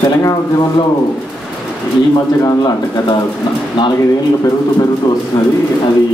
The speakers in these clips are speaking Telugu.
తెలంగాణ ఉద్యమంలో ఈ మధ్యకాలంలో అంటే గత నాలుగైదేళ్ళు పెరుగుతూ పెరుగుతూ వస్తున్నది అది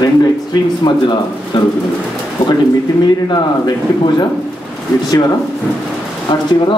రెండు ఎక్స్ట్రీమ్స్ మధ్యలో జరుగుతుంది ఒకటి మితిమీరిన వ్యక్తి పూజ ఇటు చివర అటు చివర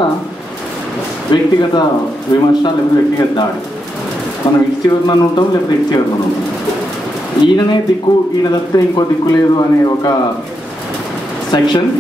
వ్యక్తిగత విమర్శ లేకపోతే వ్యక్తిగత దాడి. మనం ఇటు చివరిన ఉంటాం లేకపోతే ఇటు చివరిన ఉంటాం. ఈయననే దిక్కు ఈయన తప్పితే ఇంకో దిక్కు లేదు అనే ఒక సెక్షన్.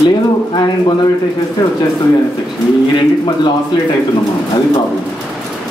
లేదు ఆయన పొందబెట్టేసేస్తే వచ్చేస్తుంది అనే సెక్షన్ ఈ రెండింటి మధ్యలో ఆసిలేట్ అవుతున్నాం మనం. అది ప్రాబ్లం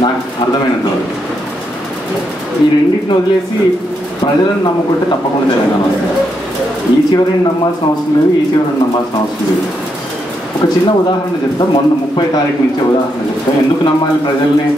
నాకు అర్థమైనంత వరకు. ఈ రెండింటిని వదిలేసి ప్రజలను నమ్ముకుంటే తప్పకుండా తెలంగాణ వస్తుంది. ఈ చివరిని నమ్మాల్సిన అవసరం లేదు ఈ చివరిని నమ్మాల్సిన అవసరం లేదు. ఒక చిన్న ఉదాహరణ చెప్తా. మొన్న ముప్పై తారీఖు నుంచే ఉదాహరణ చెప్తా. ఎందుకు నమ్మాలి ప్రజల్ని?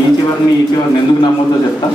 ఈ చివరిని ఈ చివరిని ఎందుకు నమ్మొద్దో చెప్తా.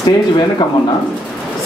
స్టేజ్ వెనక మొన్న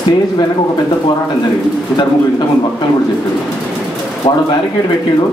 స్టేజ్ వెనక ఒక పెద్ద పోరాటం జరిగింది. ఇద్దరు ముగ్గురు ఇంతకుముందు భక్తులు కూడా చెప్పారు. వాడు బ్యారికేడ్ పెట్టిండు.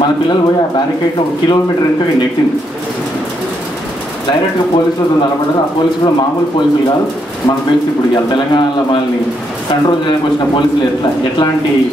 మన పిల్లలు పోయి ఆ బ్యారికేడ్లో ఒక కిలోమీటర్ వెనుక నెట్టింది. డైరెక్ట్గా పోలీసులతో నిలబడ్డారు. ఆ పోలీసులు కూడా మామూలు పోలీసులు కాదు. మనకు తెలిసి ఇప్పుడు ఇవాళ తెలంగాణలో మనల్ని కంట్రోల్ చేయడానికి వచ్చిన పోలీసులు ఎట్లా ఎట్లాంటి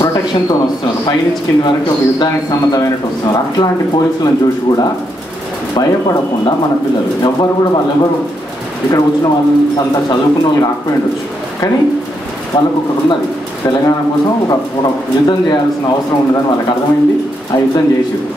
ప్రొటెక్షన్తో వస్తున్నారు? పైనుంచి కింద వరకు ఒక యుద్ధానికి సంబంధమైనట్టు వస్తున్నారు. అట్లాంటి పోలీసులను చూసి కూడా భయపడకుండా మన పిల్లలు ఎవ్వరు కూడా వాళ్ళెవ్వరు ఇక్కడ వచ్చిన వాళ్ళు అంత చదువుకున్న వాళ్ళు కాకపోయి ఉండొచ్చు. కానీ వాళ్ళకు ఒకటి ఉన్నది. తెలంగాణ కోసం ఒక ఒక యుద్ధం చేయాల్సిన అవసరం ఉండదని వాళ్ళకి అర్థమైంది. ఆ యుద్ధం చేసేది.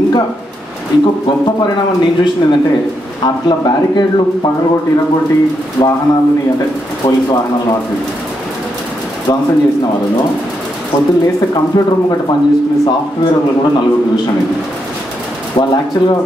ఇంకా ఇంకొక గొప్ప పరిణామం నేను చూసింది ఏంటంటే అట్లా బ్యారికేడ్లు పగలగొట్టి ఇరగొట్టి వాహనాలని అంటే పోలీస్ వాహనాలను వాటిని ధ్వంసం చేసిన వాళ్ళలో పొద్దున్న లేస్తే కంప్యూటర్ ముంగట పనిచేసుకునే సాఫ్ట్వేర్ వాళ్ళు కూడా నలుగురు చూసిన వాళ్ళు యాక్చువల్గా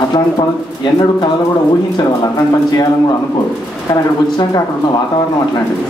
అట్లాంటి పనులు ఎన్నడూ కళలు కూడా ఊహించరు వాళ్ళు. అట్లాంటి పని చేయాలని కూడా అనుకోరు. కానీ అక్కడికి వచ్చినాక అక్కడ ఉన్న వాతావరణం అట్లాంటిది.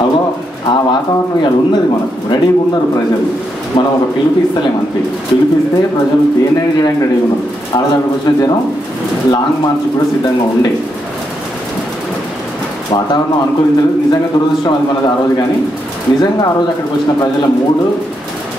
అగో ఆ వాతావరణం ఇవాళ ఉన్నది మనకు. రెడీగా ఉన్నారు ప్రజలు. మనం ఒక పిలిపిస్తలేం అంతే. పిలిపిస్తే ప్రజలు దేన్నైనా చేయడానికి రెడీగా ఉన్నారు. ఆడ అక్కడికి వచ్చిన జనం లాంగ్ మార్చ్ కూడా సిద్ధంగా ఉండే. వాతావరణం అనుకూలించలేదు. నిజంగా దురదృష్టం అది మనది ఆ రోజు కానీ. నిజంగా ఆ రోజు అక్కడికి వచ్చిన ప్రజల మూడు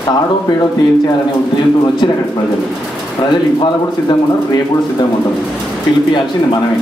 తాడో పేడో తేల్చేయాలనే ఉద్దేశంతో వచ్చారు అక్కడ ప్రజలు. ప్రజలు ఇవాళ కూడా సిద్ధంగా ఉన్నారు రేపు కూడా సిద్ధంగా ఉంటారు. పిలిపియాల్సింది మనమే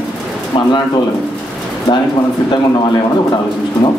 మనలాంటి వాళ్ళమే. దానికి మనం సిద్ధంగా ఉన్న వాళ్ళు ఏమన్నది ఒకటి ఆలోచించుకుందాం.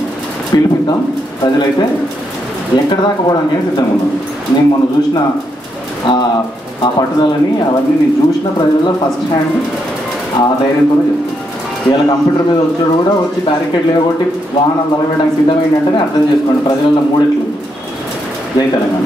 పిలిపిద్దాం ప్రజలైతే ఎక్కడ దాకా పోవడానికి సిద్ధంగా ఉన్నాం నేను మొన్న చూసిన ఆ పట్టుదలని అవన్నీ నేను చూసిన ప్రజల్లో ఫస్ట్ హ్యాండ్ ఆ ధైర్యంతోనే చెప్తాను కంప్యూటర్ మీద వచ్చాడు కూడా వచ్చి బ్యారికేడ్ లేకొట్టి వాహనాలు నిలబెట్టడానికి సిద్ధమైందంటేనే అర్థం చేసుకోండి ప్రజలలో మూడెట్లు జై తెలంగాణ.